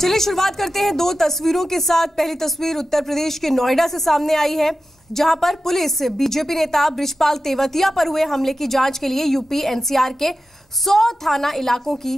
चलिए शुरुआत करते हैं दो तस्वीरों के साथ। पहली तस्वीर उत्तर प्रदेश के नोएडा से सामने आई है, जहाँ पर पुलिस, बीजेपी नेता ब्रिजपाल तेवतिया पर हुए हमले की जाँच के लिए यूपी एनसीआर के 100 थाना इलाकों की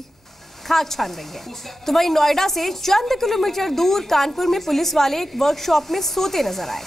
खाक छान रही है। तो वहीं नोएडा से चंद किलोमीटर दूर कानपुर में पुलिस वाले एक वर्कशॉप में सोते नज़र आए।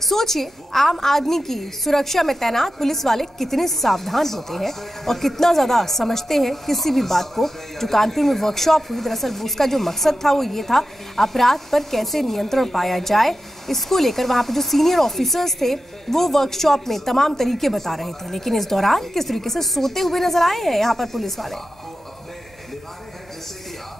सोचिए, आम आदमी की सुरक्षा में तैनात पुलिस वाले कितने सावधान होते हैं और कितना ज़्यादा समझते हैं किसी भी बात को। जो कानपुर में वर्कशॉप हुई, दरअसल उसका जो मकसद था वो ये था, अपराध पर कैसे नियंत्रण पाया जाए। इसको लेकर वहाँ पर जो सीनियर ऑफिसर्स थे, वो वर्कशॉप में तमाम तरीके बता रहे थे। लेकिन इस दौरान किस तरीके से सोते हुए नज़र आए हैं यहाँ पर पुलिस वाले?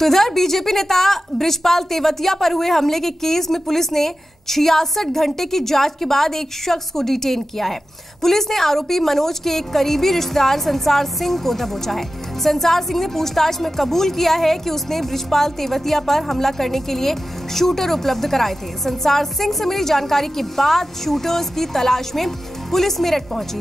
तो इधर बीजेपी नेता ब्रिजपाल तेवतिया पर हुए हमले के केस में पुलिस ने छियासठ घंटे की जाँच के बाद एक शख्स को डिटेन किया है। पुलिस ने आरोपी मनोज के एक करीबी रिश्तेदार संसार सिंह को दबोचा है। संसार सिंह ने पूछताछ में कबूल किया है कि उसने ब्रिजपाल तेवतिया पर हमला करने के लिए शूटर उपलब्ध कराए थे। संसार सिंह से मिली जानकारी के बाद शूटर्स की तलाश में पुलिस मेरठ पहुँची,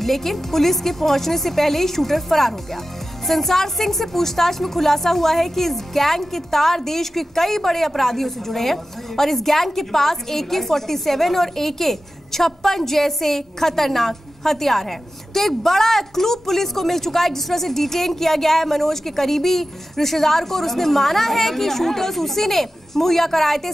लेकिन पुलिस के पहुँचने से पहले ही शूटर फरार हो गया। संसार सिंह से पूछताछ में खुलासा हुआ है कि इस गैंग के तार देश के कई बड़े अपराधियों से जुड़े हैं और इस गैंग के पास ए के फोर्टी सेवन और ए के छप्पन जैसे खतरनाक हथियार है। तो एक बड़ा क्लू पुलिस को मिल चुका है, जिस तरह से डिटेन किया गया है मनोज के करीबी रिश्तेदार को और उसने माना है कि शूटर्स उसी ने मुहैया कराए थे,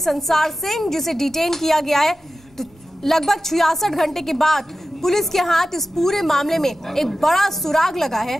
संसार सिंह जिसे डिटेन किया गया है। तो लगभग छियासठ घंटे के बाद पुलिस के हाथ इस पूरे मामले में एक बड़ा सुराग लगा है।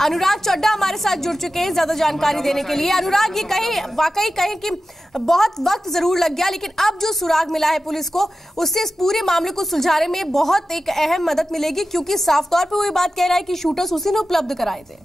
अनुराग चड्डा हमारे साथ जुड़ चुके हैं ज़्यादा जानकारी देने के लिए। अनुराग, ये कहीं, वाकई कहें कि बहुत वक्त ज़रूर लग गया, लेकिन अब जो सुराग मिला है पुलिस को, उससे इस पूरे मामले को सुलझाने में बहुत एक अहम मदद मिलेगी, क्योंकि साफ़ तौर पर वो ये बात कह रहा है कि शूटर्स उसी ने उपलब्ध कराए थे।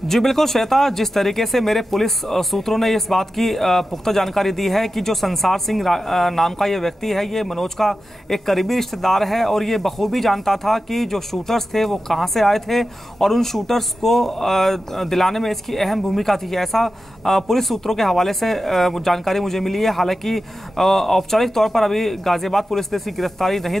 जी बिल्कुल, श्वेता, जिस तरीके से मेरे पुलिस सूत्रों ने इस बात की पुख्ता जानकारी दी है कि जो संसार सिंह नाम का ये व्यक्ति है, ये मनोज का एक करीबी रिश्तेदार है और ये बखूबी जानता था कि जो शूटर्स थे वो कहाँ से आए थे और उन शूटर्स को दिलाने में इसकी अहम भूमिका थी। ऐसा पुलिस सूत्रों के हवाले से जानकारी मुझे मिली है। हालाँकि औपचारिक तौर पर अभी गाजियाबाद पुलिस ने इसकी गिरफ्तारी नहीं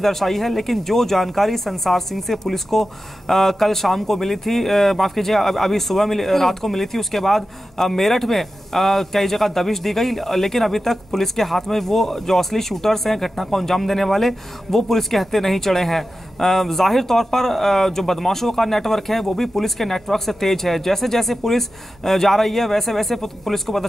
दर्शाई है, लेकिन जो जानकारी संसार सिंह से पुलिस को कल शाम को मिली थी माफ़ कीजिए अभी सुबह मिली रात को मिली थी उसके बाद मेरठ में कई जगह दबिश दी गई लेकिन अभी तक पुलिस के हाथ में वो जो असली शूटर्स हैं घटना को अंजाम देने वाले वो पुलिस के हत्थे नहीं चढ़े हैं। ज़ाहिर तौर पर जो बदमाशों का नेटवर्क है वो भी पुलिस के नेटवर्क से तेज है। जैसे जैसे पुलिस जा रही है वैसे वैसे पुलिस को पता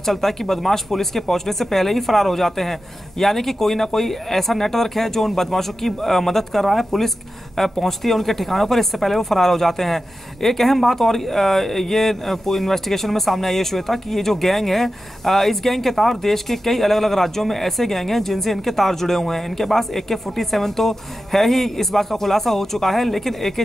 चलता है कि बदमाश पुलिस के पहुँचने से पहले ही फरार हो जाते हैं। यानी कि कोई ना कोई ऐसा नेटवर्क है जो उन बदमाशों की मदद कर रहा है पुलिस पहुँचती है उनके ठिकानों पर इससे पहले वो फरार हो जाते हैं। एक अहम बात और ये इन्वेस्टिगेशन में सामने आई है श्वेता कि ये जो गैंग है इस गैंग के तार देश के कई अलग अलग राज्यों में ऐसे गैंग हैं जिनसे इनके तार जुड़े हुए हैं। इनके पास ए के फोर्टी सेवन तो है ही, इस बात का खुलासा हो चुका है, लेकिन ए के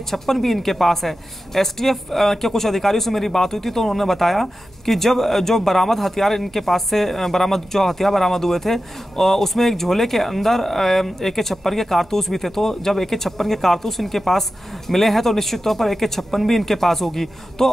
छप्पन भी इनके पास है। एस टी एफ़ के कुछ अधिकारियों से मेरी बात हुई थी तो उन्होंने बताया कि जब जो बरामद हथियार इनके पास से बरामद, जो हथियार बरामद हुए थे उसमें एक झोले के अंदर ए के छप्पन के कारतूस भी थे। तो जब ए के छप्पन के कारतूस इनके पास मिले हैं तो निश्चित तौर पर ए के छप्पन भी इनके पास होगी। तो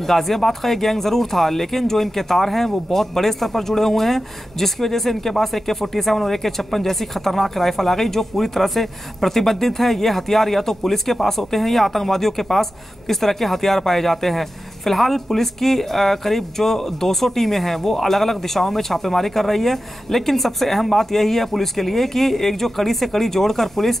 गाजियाबाद का एक गैंग ज़रूर था, लेकिन जो इनके तार हैं, वो बहुत बड़े स्तर पर जुड़े हुए हैं, जिसकी वजह से इनके पास ए के फोर्टी सेवन और ए के छप्पन जैसी खतरनाक राइफल आ गई, जो पूरी तरह से प्रतिबंधित है। ये हथियार या तो पुलिस के पास होते हैं या आतंकवादियों के पास इस तरह के हथियार पाए जाते हैं। फ़िलहाल पुलिस की करीब जो 200 टीमें हैं वो अलग अलग दिशाओं में छापेमारी कर रही है। लेकिन सबसे अहम बात यही है पुलिस के लिए कि एक जो कड़ी से कड़ी जोड़कर पुलिस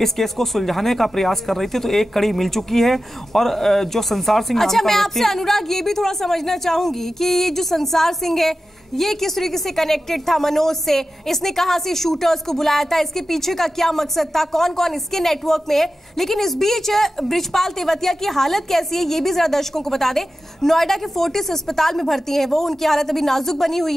इस केस को सुलझाने का प्रयास कर रही थी तो एक कड़ी मिल चुकी है। और जो संसार सिंह अच्छा मैं आपसे अनुराग ये भी थोड़ा समझना चाहूँगी कि ये जो संसार सिंह है ये किस तरीके से कनेक्टेड था मनोज से? इसने कहा से शूटर्स को बुलाया था? इसके पीछे का क्या मकसद था? कौन कौन इसके नेटवर्क में है? लेकिन इस बीच, ब्रिजपाल तेवतिया की हालत कैसी है, ये भी जरा दर्शकों को बता दें। नोएडा के फोर्टिस अस्पताल में भर्ती है वो, उनकी हालत अभी नाजुक बनी हुई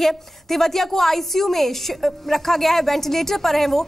है। तेवतिया को आईसीयू में रखा गया है वेंटिलेटर पर है वो।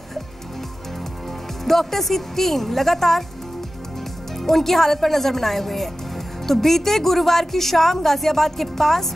डॉक्टर्स की टीम लगातार उनकी हालत पर नज़र बनाए हुए है। तो बीते गुरुवार की शाम गाजियाबाद के पास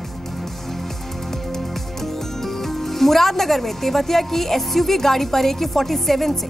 मुरादनगर में तेवतिया की एसयूवी गाड़ी पर ए 47 से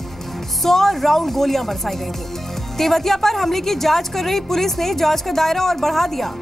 100 राउंड गोलियाँ बरसाई गई थी। तेवतिया पर हमले की जाँच कर रही पुलिस ने जाँच का दायरा और बढ़ा दिया।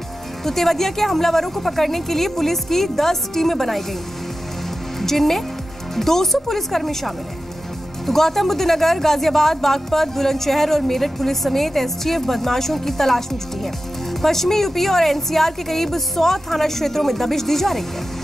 तो तेवतिया के हमलावरों को पकड़ने के लिए पुलिस की 10 टीमें बनाई गई, जिनमें 200 पुलिसकर्मी शामिल हैं। तो गौतम बुद्ध नगर गाजियाबाद, बागपत, बुलंदशहर और मेरठ पुलिस समेत एसटीएफ बदमाशों की तलाश में जुटी है। पश्चिमी यूपी और एनसीआर के करीब 100 थाना क्षेत्रों में दबिश दी जा रही है।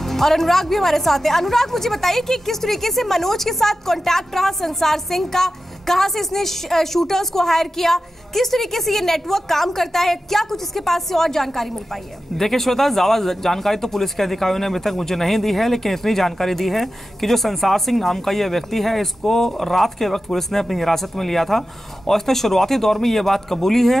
और अनुराग भी हमारे साथ है। अनुराग, मुझे बताइए कि किस तरीके से मनोज के साथ कांटेक्ट रहा संसार सिंह का? कहाँ से इसने शूटर्स को हायर किया? किस तरीके से ये नेटवर्क काम करता है? क्या कुछ इसके पास से और जानकारी मिल पाई है? देखिए श्वेता, ज़्यादा जानकारी तो पुलिस के अधिकारियों ने अभी तक मुझे नहीं दी है, लेकिन इतनी जानकारी दी है कि जो संसार सिंह नाम का ये व्यक्ति है, इसको रात के वक्त पुलिस ने अपनी हिरासत में लिया था। और इसने शुरुआती दौर में ये बात कबूली है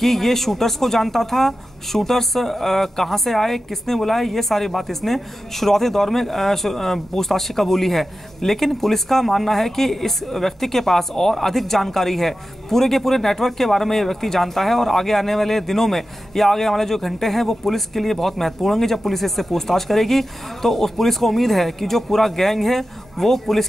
कि ये शूटर्स को जानता था शूटर्स कहाँ से आए, किसने बुलाए, ये सारी बात इसने शुरुआती दौर में पूछताछ की कबूली है। लेकिन पुलिस का मानना है कि इस व्यक्ति के पास और अधिक जानकारी है। पूरे के पूरे नेटवर्क के बारे में ये व्यक्ति जानता है और आगे आने वाले दिनों में या आगे वाले जो घंटे हैं, वो पुलिस के लिए बहुत महत्वपूर्ण होंगे। जब पुलिस इससे पूछताछ करेगी तो उस पुलिस को उम्मीद है कि जो पूरा गैंग है वो पुलिस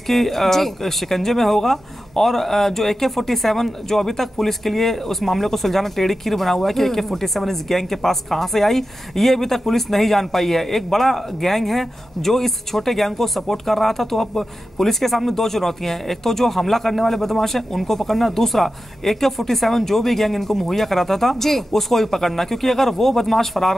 की शिकंजे में होगा। और जो ए के फोर्टी सेवन जो अभी तक पुलिस के लिए उस मामले को सुलझाना टेढ़ी खीर बना हुआ है कि ए के फोर्टी सेवन इस गैंग के पास कहाँ से आई ये अभी तक पुलिस नहीं जान पाई है। एक बड़ा गैंग है जो इस छोटे गैंग को सपोर्ट कर रहा था तो अब पुलिस के सामने दो चुनौतियाँ हैं। एक तो जो हमला करने वाले बदमाश हैं उनको पकड़ना। दूसरा ए के फोर्टी सेवन जो भी गैंग इनको मुहैया कराता था उसको भी पकड़ना। क्योंकि अगर वो बदमाश फरार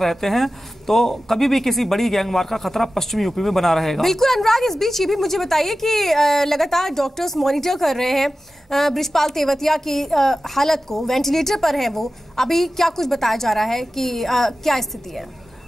रहते हैं तो कभी भी किसी बड़ी गैंगवार का खतरा पश्चिमी यूपी में बना रहेगा। बिल्कुल अनुराग इस बीच ये भी मुझे बताइए कि लगातार डॉक्टर्स मॉनिटर कर रहे हैं ब्रिजपाल तेवतिया की हालत को वेंटिलेटर पर है वो, अभी क्या कुछ बताया जा रहा है कि क्या स्थिति है?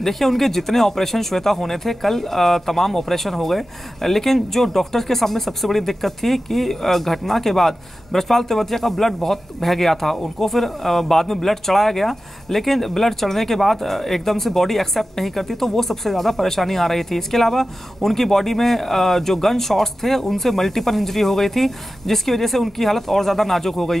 देखिए उनके जितने ऑपरेशन श्वेता होने थे कल तमाम ऑपरेशन हो गए। लेकिन जो डॉक्टर्स के सामने सबसे बड़ी दिक्कत थी कि घटना के बाद ब्रजपाल तेवतिया का ब्लड बहुत बह गया था। उनको फिर बाद में ब्लड चढ़ाया गया। लेकिन ब्लड चढ़ने के बाद एकदम से बॉडी एक्सेप्ट नहीं करती तो वो सबसे ज़्यादा परेशानी आ रही थी। इसके अलावा उनकी बॉडी में जो गन शॉट्स थे उनसे मल्टीपल इंजरी हो गई थी जिसकी वजह से उनकी हालत और ज़्यादा नाजुक हो गई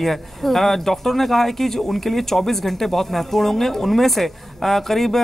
है। हम्म। डॉक्टरों ने कहा है कि जो उनके लिए चौबीस घंटे बहुत महत्वपूर्ण होंगे। उनमें से करीब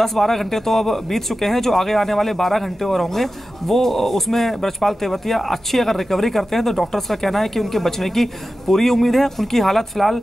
दस बारह घंटे तो अब बीत चुके हैं, जो आगे आने वाले बारह घंटे और होंगे, वो उसमें ब्रजपाल तेवतिया अच्छी अगर रिकवरी करते हैं तो डॉक्टर्स का कहना है कि उनके बचने की पूरी उम्मीद है। उनकी हालत फ़िलहाल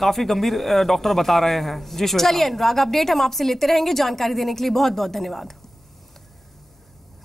काफ़ी गंभीर डॉक्टर बता रहे हैं। जी चलिए अनुराग अपडेट हम आपसे लेते रहेंगे। जानकारी देने के लिए बहुत बहुत धन्यवाद।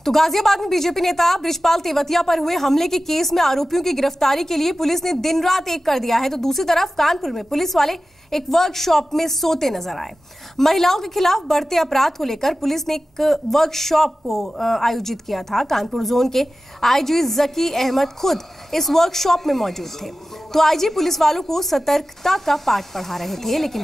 तो गाजियाबाद में बीजेपी नेता ब्रिजपाल तेवतिया पर हुए हमले के केस में आरोपियों की गिरफ्तारी के लिए पुलिस ने दिन रात एक कर दिया है। तो दूसरी तरफ़ कानपुर में पुलिस वाले एक वर्कशॉप में सोते नज़र आए। महिलाओं के खिलाफ बढ़ते अपराध को लेकर पुलिस ने एक वर्कशॉप को आयोजित किया था कानपुर जोन के आईजी जकी अहमद खुद इस वर्कशॉप में मौजूद थे। तो आईजी पुलिस वालों को सतर्कता का पाठ पढ़ा रहे थे, लेकिन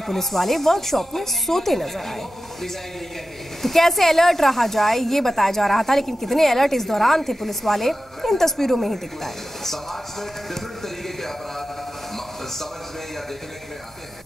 पुलिस वाले वर्कशॉप में सोते नज़र आए। तो कैसे अलर्ट रहा जाए, ये बताया जा रहा था, लेकिन कितने अलर्ट इस दौरान थे पुलिस वाले, इन तस्वीरों में ही दिखता है समाज में डिफरेंट तरीके के अपराध समझ में या देखने में आते हैं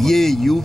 ये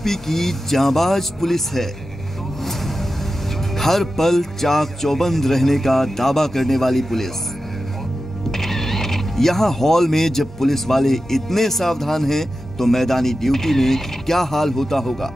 यूपी की जाबाज पुलिस है। हर पल चाक चौबंद रहने का दावा करने वाली पुलिस। यहाँ हॉल में जब पुलिस वाले इतने सावधान हैं तो मैदानी ड्यूटी में क्या हाल होता होगा?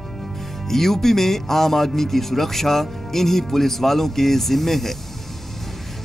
यूपी में आम आदमी की सुरक्षा इन्हीं पुलिस वालों के जिम्मे है।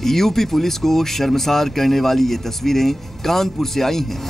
यूपी पुलिस को शर्मसार करने वाली ये तस्वीरें कानपुर से आई हैं।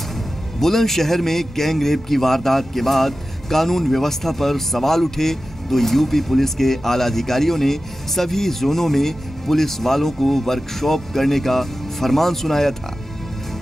बुलंदशहर में गैंग रेप की वारदात के बाद कानून व्यवस्था पर सवाल उठे तो यूपी पुलिस के आला अधिकारियों ने सभी जोनों में पुलिस वालों को वर्कशॉप करने का फरमान सुनाया था।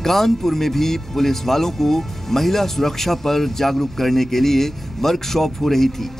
कानपुर में भी पुलिस वालों को महिला सुरक्षा पर जागरूक करने के लिए वर्कशॉप हो रही थी।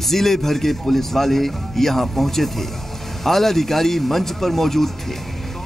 ज़िले भर के पुलिस वाले यहाँ पहुँचे थे। आला अधिकारी मंच पर मौजूद थे।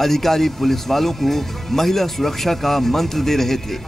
अधिकारी पुलिस वालों को महिला सुरक्षा का मंत्र दे रहे थे।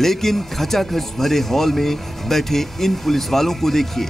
लेकिन खचाखच भरे हॉल में बैठे इन पुलिस वालों को देखिए।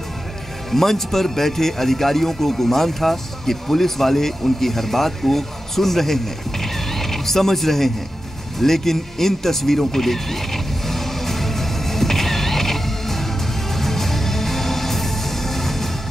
मंच पर बैठे अधिकारियों को गुमान था कि पुलिस वाले उनकी हर बात को सुन रहे हैं, समझ रहे हैं, लेकिन इन तस्वीरों को देखिए।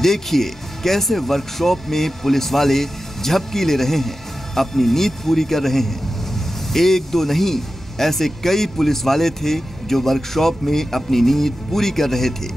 देखिए कैसे वर्कशॉप में पुलिस वाले झपकी ले रहे हैं, अपनी नींद पूरी कर रहे हैं। एक दो नहीं, ऐसे कई पुलिस वाले थे जो वर्कशॉप में अपनी नींद पूरी कर रहे थे।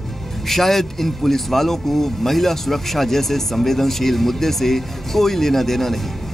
शायद इन पुलिस वालों को महिला सुरक्षा जैसे संवेदनशील मुद्दे से कोई लेना देना नहीं।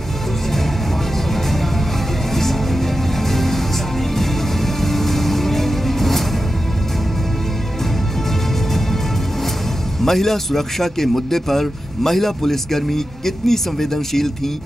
महिला सुरक्षा के मुद्दे पर महिला पुलिसकर्मी कितनी संवेदनशील थीं,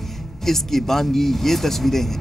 इसकी बानगी ये तस्वीरें हैं।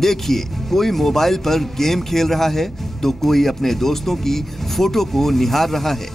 देखिए कोई मोबाइल पर गेम खेल रहा है तो कोई अपने दोस्तों की फ़ोटो को निहार रहा है।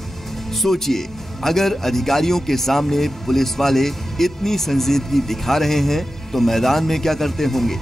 सोचिए अगर अधिकारियों के सामने पुलिस वाले इतनी संजीदगी दिखा रहे हैं तो मैदान में क्या करते होंगे?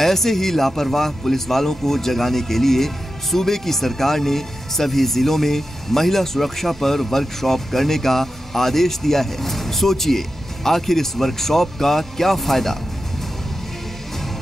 ऐसे ही लापरवाह पुलिस वालों को जगाने के लिए सूबे की सरकार ने सभी जिलों में महिला सुरक्षा पर वर्कशॉप करने का आदेश दिया है। सोचिए, आखिर इस वर्कशॉप का क्या फ़ायदा?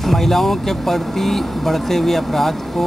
महिलाओं के प्रति बढ़ते हुए अपराध को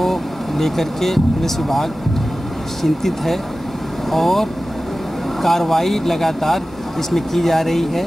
लेकर के पुलिस विभाग चिंतित है और कार्रवाई लगातार इसमें की जा रही है।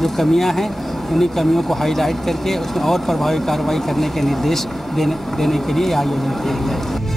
जो कमियाँ हैं, उन्हीं कमियों को हाईलाइट करके उसमें और प्रभावी कार्रवाई करने के निर्देश देने देने के लिए आयोजन किया गया है।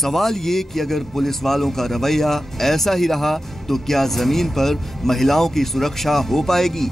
सवाल ये कि अगर पुलिस वालों का रवैया ऐसा ही रहा तो क्या ज़मीन पर महिलाओं की सुरक्षा हो पाएगी?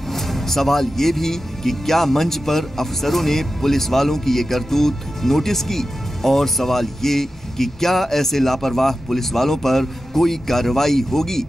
सवाल ये भी कि क्या मंच पर अफसरों ने पुलिस वालों की ये करतूत नोटिस की? और सवाल ये कि क्या ऐसे लापरवाह पुलिस वालों पर कोई कार्रवाई होगी?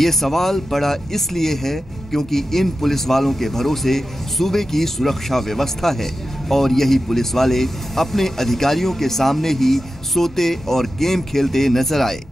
ये सवाल बड़ा इसलिए है क्योंकि इन पुलिस वालों के भरोसे सूबे की सुरक्षा व्यवस्था है। और यही पुलिस वाले अपने अधिकारियों के सामने ही सोते और गेम खेलते नज़र आए।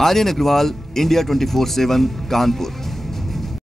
आर्यन अग्रवाल, इंडिया 24/7 कानपुर।